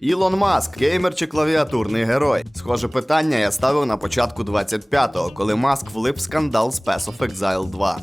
Ілон Маск, геймер чи клавіатурний герой? Схоже питання я ставив на початку 25-го, коли Маск влип в скандал з Pass of Exile 2.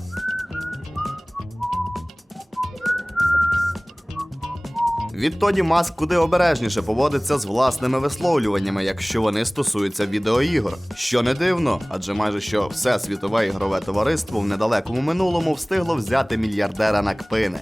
Відтоді Маск куди обережніше поводиться з власними висловлюваннями, якщо вони стосуються відеоігор. Що не дивно, адже майже що все світове ігрове товариство в недалекому минулому встигло взяти мільярдера на кпини.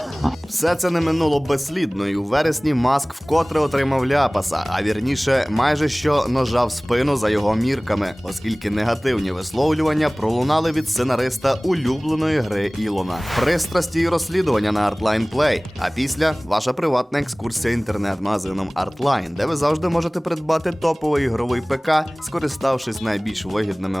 Все це не минуло безслідно, і у вересні Маск вкотре отримав ляпаса, а вірніше, майже що ножа спину за його мірками, оскільки негативні висловлювання пролунали від сценариста улюбленої гри Ілона. Пристрасті і розслідування на Artline Play. А після ваша приватна екскурсія інтернет-магазином Artline, де ви завжди можете придбати топовий ігровий ПК, скориставшись найбільш вигідними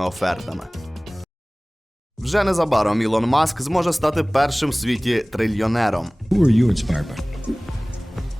офертами. Вже незабаром Ілон Маск зможе стати першим в світі трильйонером. Who are you inspired by?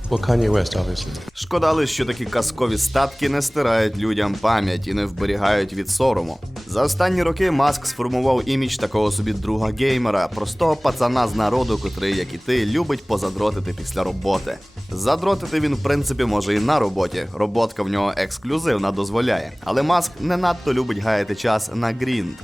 Well, Kanye West, obviously. Шкода лише, що такі казкові статки не стирають людям пам'ять і не вберігають від сорому. За останні роки Маск сформував імідж такого собі друга геймера, простого пацана з народу, котрий, як і ти, любить позадротити після роботи. Задротити він, в принципі, може і на роботі. Роботка в нього ексклюзивна дозволяє. Але Маск не надто любить гаяти час на грінд.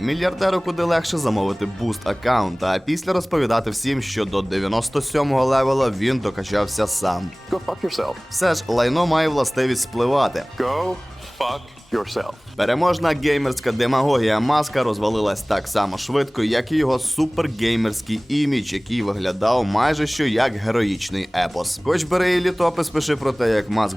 Мільярдеру куди легше замовити буст аккаунта, а після розповідати всім, що до 97-го левела він докачався сам. Go fuck yourself. Все ж лайно має властивість спливати. Go fuck yourself. Переможна геймерська демагогія маска розвалилась так само швидко, як і його супергеймерський імідж, який виглядав майже що як героїчний епос. Хоч бери і літопис пиши про те, як маск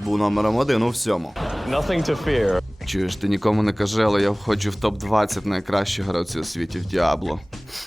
був номером один у всьому. Nothing to fear. Чуєш, ти нікому не кажи, але я входжу в топ-20 найкращих гравців у світі в Діабло.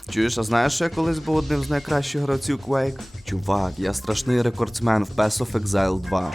Чуєш, а знаєш, що я колись був одним з найкращих гравців Quake? Чувак, я страшний рекордсмен в Pass of Exile 2.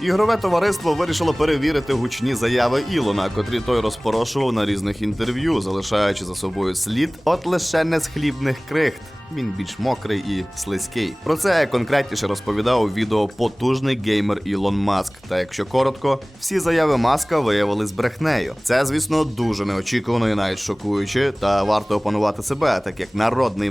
Ігрове товариство вирішило перевірити гучні заяви Ілона, котрі той розпорошував на різних інтерв'ю, залишаючи за собою слід от лише не з хлібних крихт. Він більш мокрий і слизький. Про це конкретніше розповідав у відео потужний геймер Ілон Маск. Та якщо коротко, всі заяви Маска виявились брехнею. Це, звісно, дуже неочікувано і навіть шокуюче, та варто опанувати себе, так як народний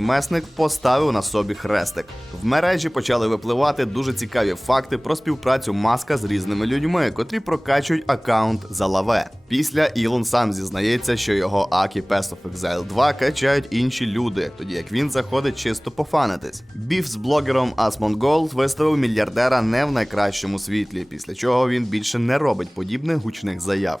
месник поставив на собі хрестик. В мережі почали випливати дуже цікаві факти про співпрацю Маска з різними людьми, котрі прокачують аккаунт за лаве. Після Ілон сам зізнається, що його Акі Pass of Exile 2 качають інші люди, тоді як він заходить чисто пофанитись. Біф з блогером Asmon Gold виставив мільярдера не в найкращому світлі, після чого він більше не робить подібних гучних заяв.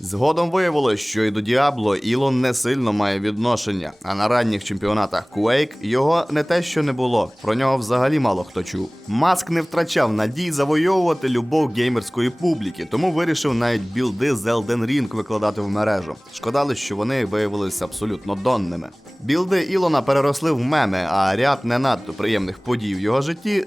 Згодом виявилось, що і до Діабло Ілон не сильно має відношення, а на ранніх чемпіонатах Quake його не те, що не було. Про нього взагалі мало хто чув. Маск не втрачав надій завойовувати любов геймерської публіки, тому вирішив навіть білди з Elden Ring викладати в мережу. Шкода що вони виявилися абсолютно донними. Білди Ілона переросли в меми, а ряд не надто приємних подій в його житті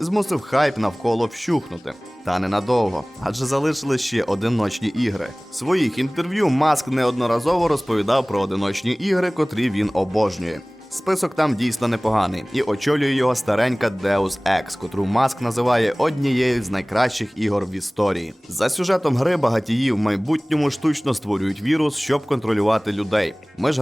змусив хайп навколо вщухнути. Та ненадовго, адже залишили ще одиночні ігри. В своїх інтерв'ю Маск неодноразово розповідав про одиночні ігри, котрі він обожнює. Список там дійсно непоганий, і очолює його старенька Deus Ex, котру Маск називає однією з найкращих ігор в історії. За сюжетом гри багатії в майбутньому штучно створюють вірус, щоб контролювати людей. Ми ж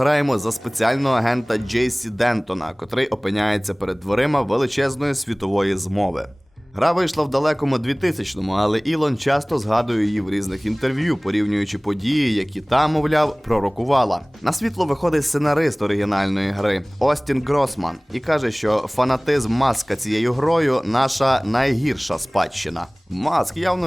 граємо за спеціального агента Джейсі Дентона, котрий опиняється перед дверима величезної світової змови. Гра вийшла в далекому 2000-му, але Ілон часто згадує її в різних інтерв'ю, порівнюючи події, які та, мовляв, пророкувала. На світло виходить сценарист оригінальної гри Остін Гросман і каже, що фанатизм маска цією грою наша найгірша спадщина. Маск явно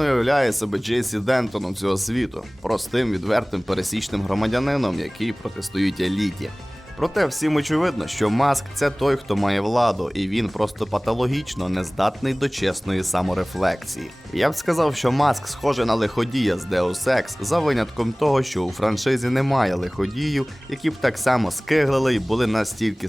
уявляє себе Джейсі Дентоном цього світу, простим, відвертим пересічним громадянином, який протистоїть еліті. Проте всім очевидно, що Маск це той, хто має владу, і він просто патологічно не здатний до чесної саморефлексії. Я б сказав, що Маск схожий на лиходія з Deus Ex, за винятком того, що у франшизі немає лиходіїв, які б так само скиглили і були настільки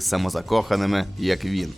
самозакоханими, як він.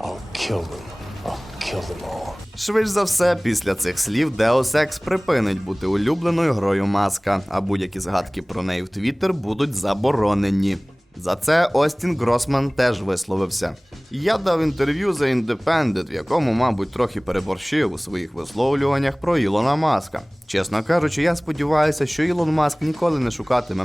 I'll kill them. I'll kill them all. Швидше за все, після цих слів Deus Ex припинить бути улюбленою грою Маска, а будь-які згадки про неї в Твіттер будуть заборонені. За це Остін Гросман теж висловився. Я дав інтерв'ю за Independent, в якому, мабуть, трохи переборщив у своїх висловлюваннях про Ілона Маска. Чесно кажучи, я сподіваюся, що Ілон Маск ніколи не шукатиме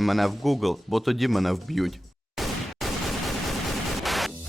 мене в Google, бо тоді мене вб'ють.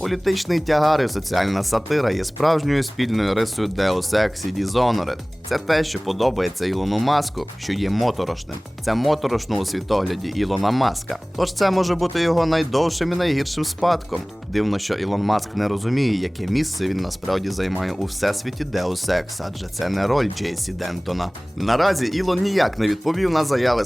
Політичний тягар і соціальна сатира є справжньою спільною рисою Deus Ex і Dishonored. Це те, що подобається Ілону Маску, що є моторошним. Це моторошно у світогляді Ілона Маска. Тож це може бути його найдовшим і найгіршим спадком. Дивно, що Ілон Маск не розуміє, яке місце він насправді займає у всесвіті Deus Ex, адже це не роль Джейсі Дентона. Наразі Ілон ніяк не відповів на заяви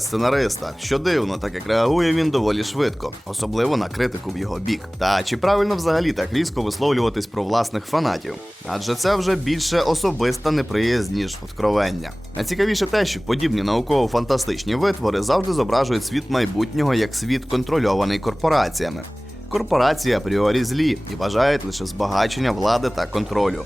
сценариста, що дивно, так як реагує він доволі швидко, особливо на критику в його бік. Та чи правильно взагалі так різко висловлюватись про власних фанатів? Адже це вже більше особиста неприязнь, ніж откровення. Найцікавіше те, що подібні науково-фантастичні витвори завжди зображують світ майбутнього як світ контрольований корпораціями. Корпорації апріорі злі і бажають лише збагачення влади та контролю.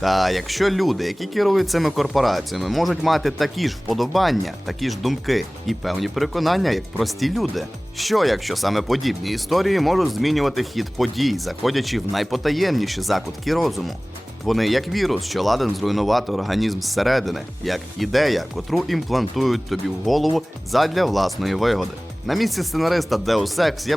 Та якщо люди, які керують цими корпораціями, можуть мати такі ж вподобання, такі ж думки і певні переконання, як прості люди. Що якщо саме подібні історії можуть змінювати хід подій, заходячи в найпотаємніші закутки розуму? Вони як вірус, що ладен зруйнувати організм зсередини, як ідея, котру імплантують тобі в голову задля власної вигоди. На місці сценариста Deus Ex я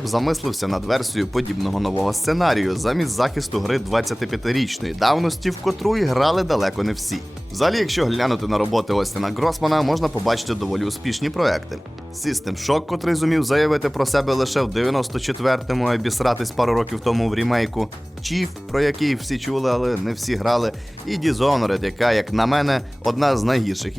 б замислився над версією подібного нового сценарію замість захисту гри 25-річної давності, в котру і грали далеко не всі. Взагалі, якщо глянути на роботи Остіна Гросмана, можна побачити доволі успішні проекти. System Shock, котрий зумів заявити про себе лише в 94-му, і обісратись пару років тому в рімейку, Chief, про який всі чули, але не всі грали, і Dishonored, яка, як на мене, одна з найгірших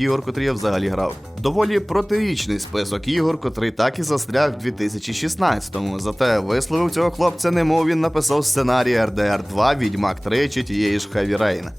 ігор, котрі я взагалі грав. Доволі протирічний список ігор, котрий так і застряг в 2016-му. Зате висловив цього хлопця, немов він написав сценарій RDR 2, Відьмак 3 чи тієї ж Heavy Rain.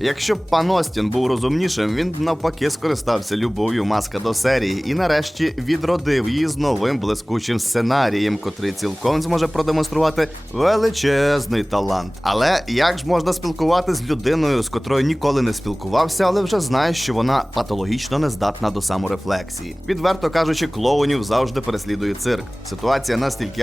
Якщо б пан Остін був розумнішим, він навпаки скористався любов'ю маска до серії і нарешті відродив її з новим блискучим сценарієм, котрий цілком зможе продемонструвати величезний талант. Але як ж можна спілкувати з людиною, з котрою ніколи не спілкувався, але вже знає, що вона патологічно не здатна до саморефлексії? Відверто кажучи, клоунів завжди переслідує цирк. Ситуація настільки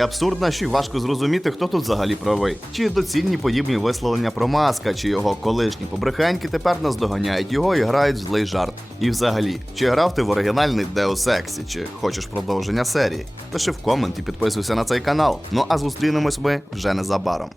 абсурдна, що й важко зрозуміти, хто тут взагалі правий. Чи доцільні подібні висловлення про маска, чи його колишні побрехеньки тепер наздоганяють його і грають злий жарт. І взагалі, чи грав ти в оригінальний Deus Ex, чи хочеш продовження серії? Пиши в комент і підписуйся на цей канал. Ну а зустрінемось ми вже незабаром.